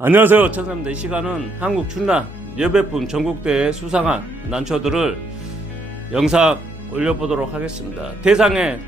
안녕하세요. 천사입니다. 이 시간은 한국 춘남 여배품 전국대회 수상한 난초들을 영상 올려보도록 하겠습니다. 대상에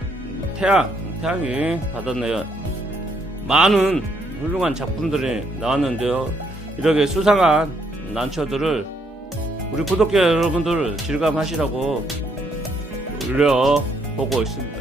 태양, 태양이 받았네요. 많은 훌륭한 작품들이 나왔는데요. 이렇게 수상한 난초들을 우리 구독자 여러분들 질감하시라고 올려보고 있습니다.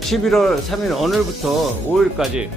11월 3일 오늘부터 5일까지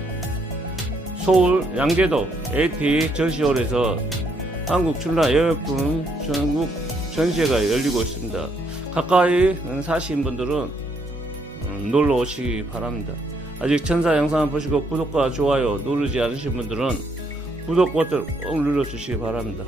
서울 양재도 AT 전시홀에서 한국 출라 여행품 전국 전시회가 열리고 있습니다. 가까이 사시는 분들은 음, 놀러 오시기 바랍니다. 아직 천사 영상을 보시고 구독과 좋아요 누르지 않으신 분들은 구독 버튼 꼭 눌러주시기 바랍니다.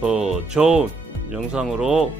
더 좋은 영상으로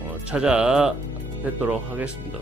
어, 찾아뵙도록 하겠습니다.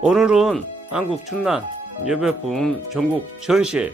오늘은 한국 춘남 여배품 전국 전시회